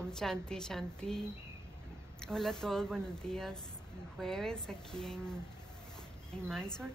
Om Shanti, Shanti. Hola a todos, buenos días. El jueves aquí en, en Mysore.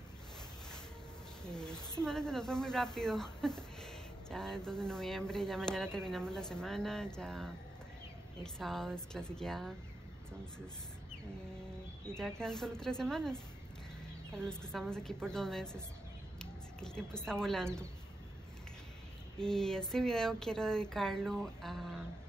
Esta semana se nos fue muy rápido. ya es 2 de noviembre, ya mañana terminamos la semana, ya el sábado es clase guiada. Entonces, eh, y ya quedan solo tres semanas para los que estamos aquí por dos meses. Así que el tiempo está volando. Y este video quiero dedicarlo a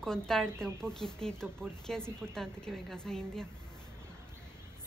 contarte un poquitito por qué es importante que vengas a India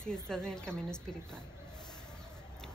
si estás en el camino espiritual.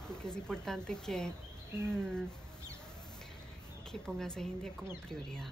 Porque es importante que, mmm, que pongas a India como prioridad.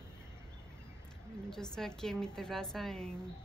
Yo estoy aquí en mi terraza, en,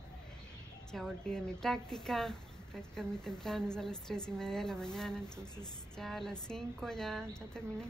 ya volví de mi práctica, práctica es muy temprano, es a las 3 y media de la mañana, entonces ya a las 5 ya, ya terminé,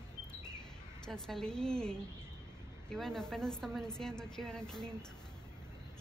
ya salí y, y bueno, apenas está amaneciendo aquí, verán qué lindo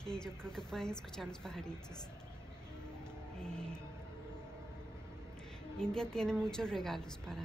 yo creo que pueden escuchar los pajaritos. Eh, India tiene muchos regalos para,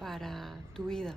para tu vida.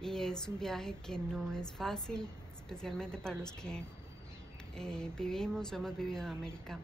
Y es un viaje que no es fácil, especialmente para los que eh, vivimos o hemos vivido en América.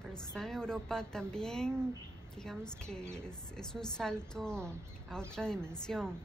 Para los que están en Europa también, digamos que es un salto a otra dimensión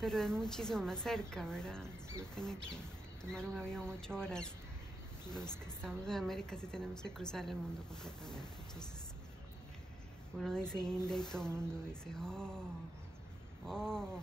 pero es muchísimo más cerca, ¿verdad? Solo tiene que tomar un avión ocho horas. Los que estamos en América sí tenemos que cruzar el mundo completamente. Entonces, uno dice India y todo el mundo dice, oh, oh.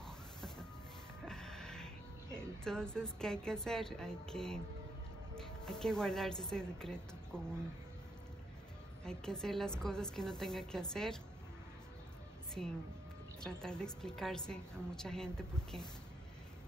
Entonces, ¿qué hay que hacer? Hay que, hay que guardarse ese secreto con. Hay que hacer las cosas que uno tenga que hacer sin tratar de explicarse a mucha gente porque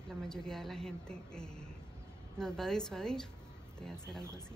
la mayoría de la gente eh, nos va a disuadir de hacer algo así.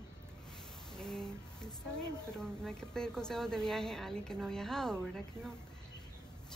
Eh, está bien, pero no hay que pedir consejos de viaje a alguien que no ha viajado, ¿verdad que no?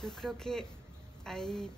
Yo creo que hay,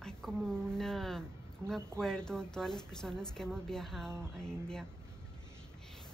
hay como una, un acuerdo todas las personas que hemos viajado a India,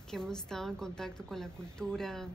que hemos estado en contacto con la cultura,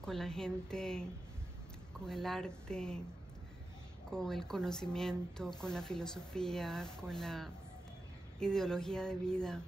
con la gente, con el arte, con el conocimiento, con la filosofía, con la ideología de vida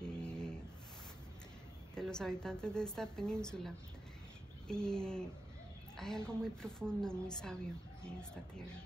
de, los habitantes de esta península. Y hay algo muy profundo, muy sabio en esta tierra.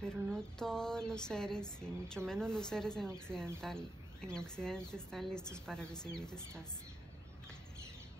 Pero no todos los seres, y mucho menos los seres en occidental, en occidente están listos para recibir estas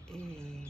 eh,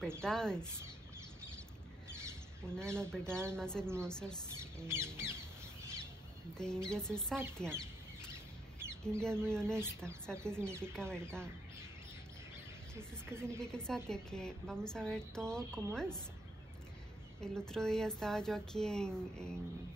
verdades una de las verdades más hermosas eh, de India es Satya. India es muy honesta. Satya significa verdad. Entonces, ¿qué significa Satya? Que vamos a ver todo como es. El otro día estaba yo aquí en,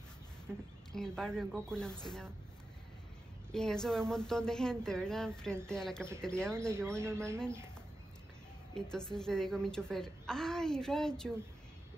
el barrio, en Gokulam se llama. Y en eso veo un montón de gente, ¿verdad? Frente a la cafetería donde yo voy normalmente. Y entonces le digo a mi chofer, ¡ay, Raju!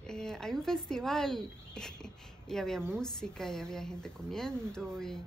Eh, hay un festival y había música y había gente comiendo y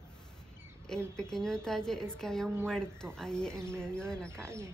el pequeño detalle es que había un muerto ahí en medio de la calle.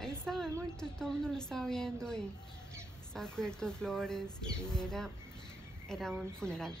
Ahí estaba el muerto, todo el mundo lo estaba viendo y estaba cubierto de flores y era, era un funeral.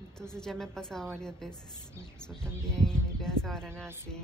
Entonces ya me ha pasado varias veces. Me pasó también mis viajes a Varanasi.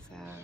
O sea,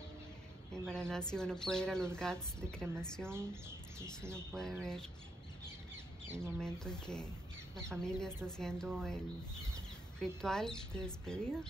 en Varanasi uno puede ir a los GATS de cremación, entonces uno puede ver el momento en que la familia está haciendo el ritual de despedida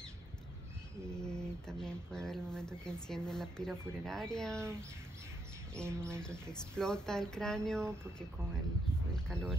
y también puede ver el momento en que encienden la pira funeraria, el momento en que explota el cráneo porque con el, el calor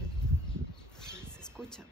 se escucha.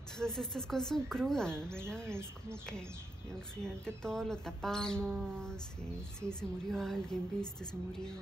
Entonces estas cosas son crudas, ¿verdad? Es como que en Occidente todo lo tapamos, y sí, se murió alguien, viste, se murió,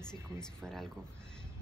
así como si fuera algo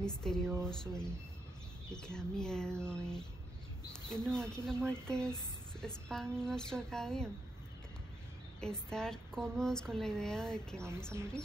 misterioso y, que da miedo. Y, no, aquí la muerte es, es pan nuestro de cada día. Estar cómodos con la idea de que vamos a morir.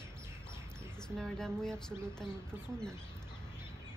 es una verdad muy absoluta, muy profunda.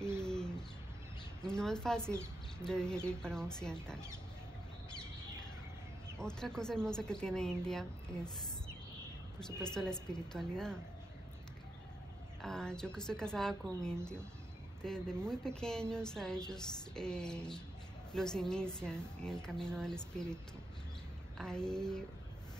Y no es fácil de digerir para un occidental. Otra cosa hermosa que tiene India es, por supuesto, la espiritualidad. Ah, yo que estoy casada con un indio, desde muy pequeños a ellos eh, los inician en el camino del espíritu. Hay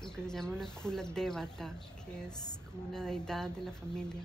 lo que se llama una kula devata, que es como una deidad de la familia,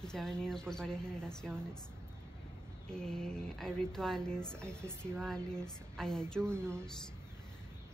que ya ha venido por varias generaciones. Eh, hay rituales, hay festivales, hay ayunos.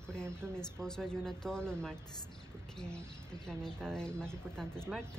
Por ejemplo, mi esposo ayuna todos los martes, porque el planeta del más importante es Marte.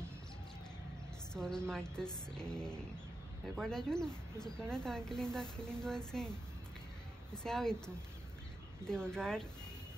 todos los martes eh, él guarda ayuno de su planeta. Ven qué, linda, qué lindo ese, ese hábito de honrar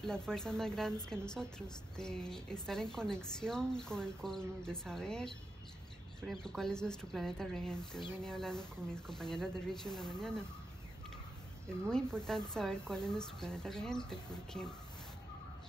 las fuerzas más grandes que nosotros, de estar en conexión con el cosmos, de saber por ejemplo, cuál es nuestro planeta regente. Hoy venía hablando con mis compañeras de Rich en la mañana. Es muy importante saber cuál es nuestro planeta regente porque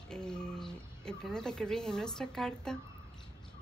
eh, el planeta que rige nuestra carta,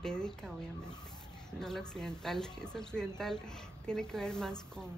védica obviamente, no la occidental, esa occidental tiene que ver más con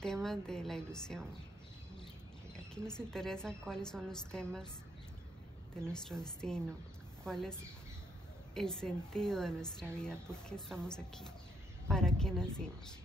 temas de la ilusión. Aquí nos interesa cuáles son los temas de nuestro destino, cuál es el sentido de nuestra vida, por qué estamos aquí, para qué nacimos,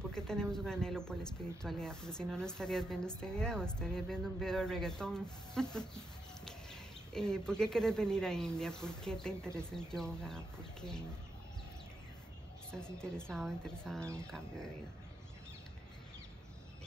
por qué tenemos un anhelo por la espiritualidad, porque si no, no estarías viendo este video, estarías viendo un video de reggaetón. eh, ¿Por qué quieres venir a India? ¿Por qué te interesa el yoga? ¿Por qué estás interesado interesada en un cambio de vida?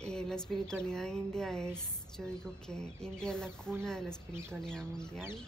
Eh, la espiritualidad india es, yo digo que India es la cuna de la espiritualidad mundial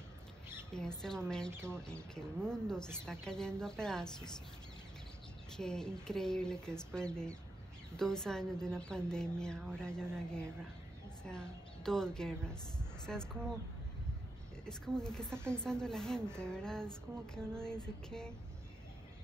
en este momento en que el mundo se está cayendo a pedazos, qué increíble que después de dos años de una pandemia ahora haya una guerra, o sea, dos guerras, o sea, es como, es como que qué está pensando la gente, ¿verdad? Es como que uno dice que,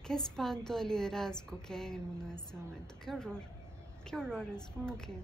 qué espanto de liderazgo que hay en el mundo en este momento, qué horror, qué horror, es como que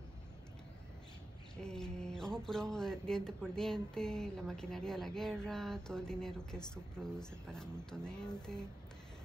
eh, ojo por ojo, diente por diente, la maquinaria de la guerra, todo el dinero que esto produce para un montón de gente.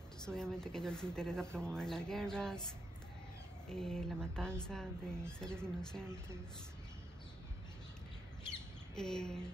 Entonces obviamente que a ellos les interesa promover las guerras, eh, la matanza de seres inocentes. Eh,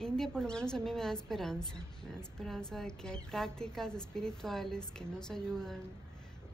India por lo menos a mí me da esperanza, me da esperanza de que hay prácticas espirituales que nos ayudan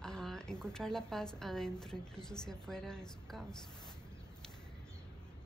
a encontrar la paz adentro, incluso si afuera de su caos.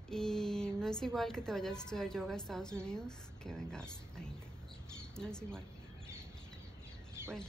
Y no es igual que te vayas a estudiar yoga a Estados Unidos que vengas a India. No es igual. Bueno,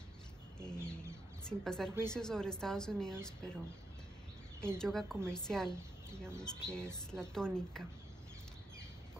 eh, sin pasar juicio sobre Estados Unidos, pero el yoga comercial, digamos que es la tónica,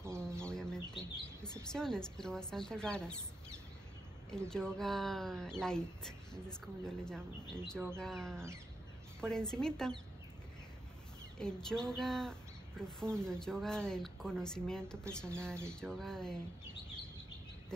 con obviamente excepciones, pero bastante raras. El yoga light, ese es como yo le llamo, el yoga por encimita. El yoga profundo, el yoga del conocimiento personal, el yoga de,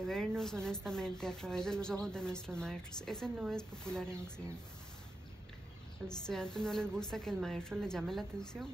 vernos honestamente a través de los ojos de nuestros maestros. Ese no es popular en Occidente. A los estudiantes no les gusta que el maestro les llame la atención.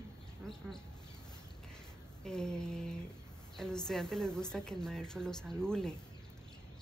Eh, a los estudiantes les gusta que el maestro los adule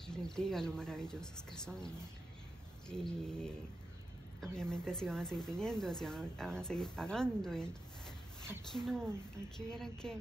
y les diga lo maravillosos que son. Y obviamente así van a seguir viniendo, así van a, seguir pagando. Y Aquí no, aquí vieran que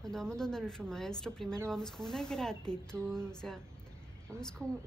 cuando vamos donde nuestro maestro, primero vamos con una gratitud, o sea, vamos con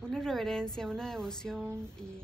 una reverencia, una devoción y,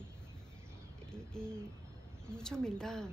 mucha humildad.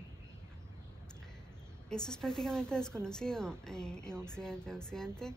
Esto es prácticamente desconocido en, Occidente. En Occidente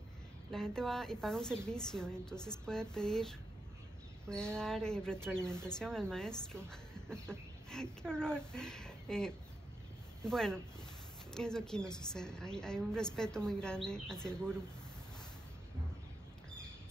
la gente va y paga un servicio, entonces puede pedir, puede dar eh, retroalimentación al maestro. ¡Qué horror! Eh, bueno, eso aquí no sucede. Hay, un respeto muy grande hacia el guru.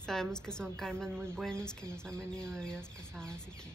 Sabemos que son karmas muy buenos que nos han venido de vidas pasadas y que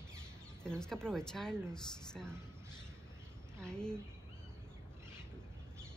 tenemos que aprovecharlos. O sea, hay,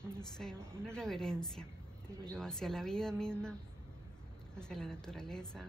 no sé, una reverencia, digo yo, hacia la vida misma, hacia la naturaleza,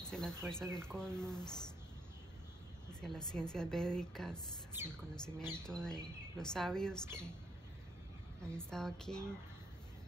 hacia las fuerzas del cosmos, hacia las ciencias védicas, hacia el conocimiento de los sabios que han estado aquí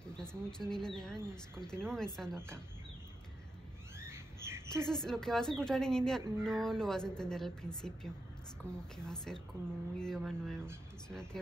desde hace muchos miles de años, continúan estando acá. Entonces, lo que vas a encontrar en India no lo vas a entender al principio. Es como que va a ser como un idioma nuevo,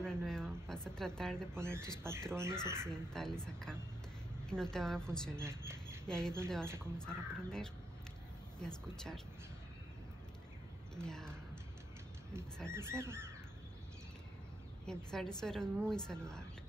nueva. Vas a tratar de poner tus patrones occidentales acá y no te van a funcionar. Y ahí es donde vas a comenzar a aprender y a escuchar y a empezar de cero. Y empezar de cero es muy saludable.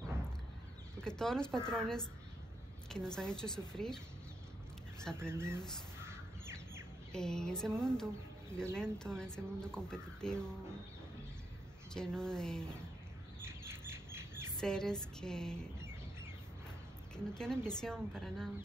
Porque todos los patrones que nos han hecho sufrir, los aprendimos en ese mundo violento, en ese mundo competitivo, lleno de seres que, que no tienen visión para nada,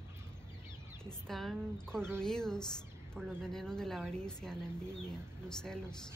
que están corroídos por los venenos de la avaricia, la envidia, los celos,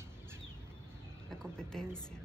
la competencia,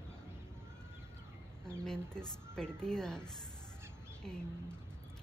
las mentes perdidas en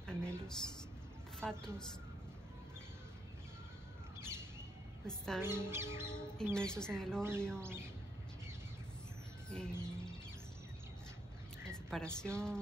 anhelos fatos, están inmersos en el odio, en la separación,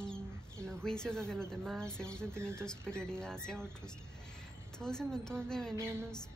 en los juicios hacia los demás, en un sentimiento de superioridad hacia otros. Todo ese montón de venenos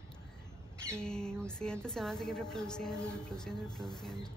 en Occidente se van a seguir reproduciendo, reproduciendo, reproduciendo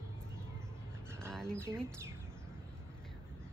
al infinito.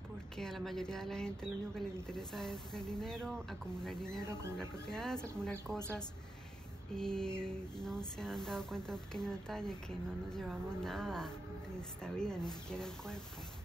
Porque a la mayoría de la gente lo único que les interesa es hacer dinero, acumular dinero, acumular propiedades, acumular cosas y no se han dado cuenta de un pequeño detalle que no nos llevamos nada de esta vida, ni siquiera el cuerpo.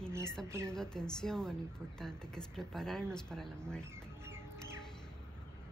Y no están poniendo atención a lo importante que es prepararnos para la muerte.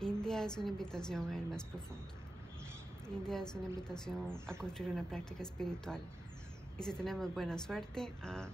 India es una invitación a ir más profundo. India es una invitación a construir una práctica espiritual. Y si tenemos buena suerte, a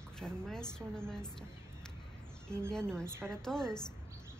encontrar un maestro o una maestra. India no es para todos.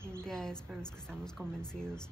India es para los que estamos convencidos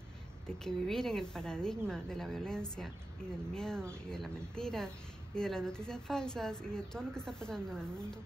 de que vivir en el paradigma de la violencia y del miedo y de la mentira y de las noticias falsas y de todo lo que está pasando en el mundo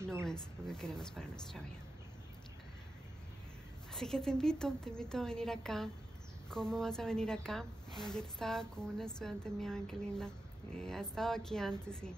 no es lo que queremos para nuestra vida. Así que te invito, te invito a venir acá. ¿Cómo vas a venir acá? Ayer estaba con una estudiante mía, ven qué linda. Eh, ha estado aquí antes y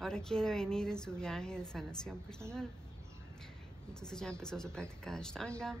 ahora quiere venir en su viaje de sanación personal. Entonces ya empezó su práctica de Ashtanga.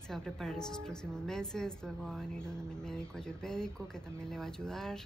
Se va a preparar esos próximos meses. Luego va a venir donde mi médico ayurvédico que también le va a ayudar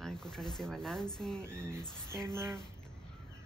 a encontrar ese balance en el sistema.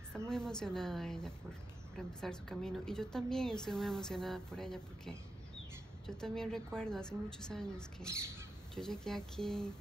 Está muy emocionada ella por, empezar su camino. Y yo también estoy muy emocionada por ella porque yo también recuerdo hace muchos años que yo llegué aquí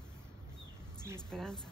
sin esperanza.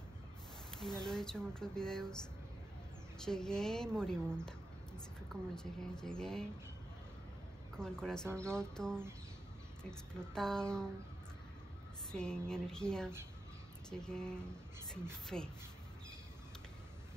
Y ya lo he dicho en otros videos. Llegué moribunda como llegué, llegué con el corazón roto, explotado, sin energía, llegué sin fe.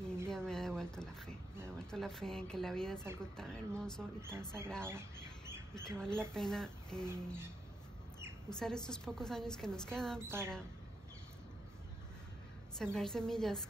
Y India me ha devuelto la fe, me ha devuelto la fe en que la vida es algo tan hermoso y tan sagrado y que vale la pena eh, usar estos pocos años que nos quedan para sembrar semillas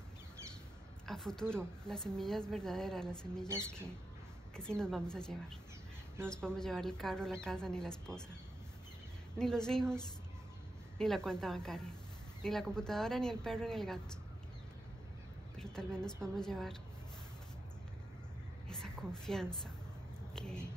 a futuro, las semillas verdaderas, las semillas que que sí nos vamos a llevar. No nos podemos llevar el carro, la casa, ni la esposa, ni los hijos, ni la cuenta bancaria, ni la computadora, ni el perro, ni el gato. Pero tal vez nos podemos llevar esa confianza que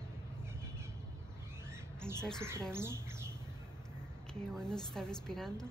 hay un ser supremo que hoy nos está respirando,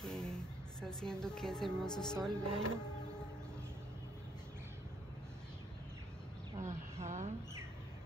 que está haciendo que ese hermoso sol, vean,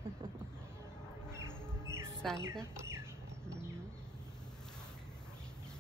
Salga.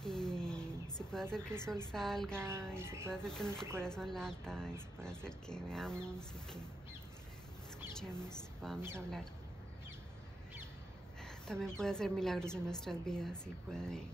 Y se puede hacer que el sol salga, y se puede hacer que nuestro corazón lata, y se puede hacer que veamos y que escuchemos, y podamos hablar. También puede hacer milagros en nuestras vidas y puede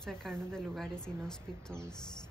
sacarnos de lugares inhóspitos,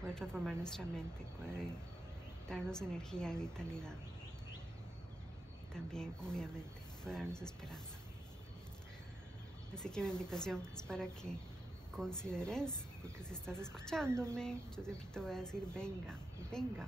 puede transformar nuestra mente, puede darnos energía y vitalidad también, obviamente, puede darnos esperanza. Así que mi invitación es para que consideres, porque si estás escuchándome, yo siempre te voy a decir, venga, venga.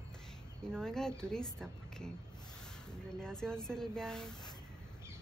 Y no venga de turista, porque en realidad si vas a hacer el viaje,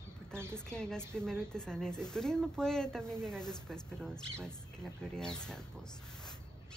lo importante es que vengas primero y te sanes. El turismo puede también llegar después, pero después que la prioridad sea vos,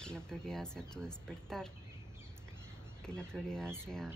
que la prioridad sea tu despertar, que la prioridad sea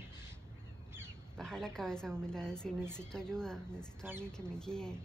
bajar la cabeza, humildad, decir necesito ayuda, necesito a alguien que me guíe,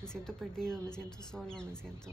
me siento perdido, me siento solo, me siento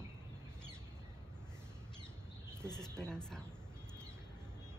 desesperanzado.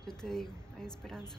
Yo te digo, hay esperanza.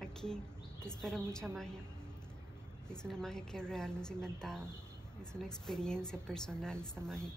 Aquí te espera mucha magia. Es una magia que es real, no es inventada. Es una experiencia personal esta magia.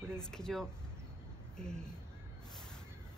Por eso es que yo eh,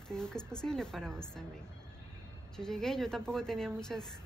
te digo que es posible para vos también. yo llegué, yo tampoco tenía muchas,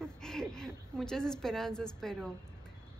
muchas esperanzas, pero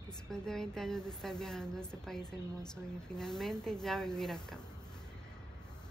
después de 20 años de estar viajando a este país hermoso y finalmente ya vivir acá,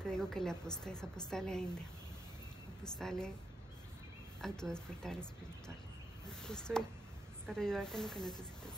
digo que le aposté, es apostarle a India, apostarle a tu despertar espiritual. Aquí estoy para ayudarte en lo que necesites.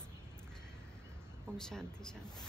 Om Shanti Shanti.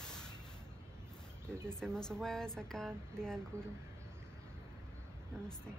Desde este hermoso jueves acá, Día del Guru. Namaste.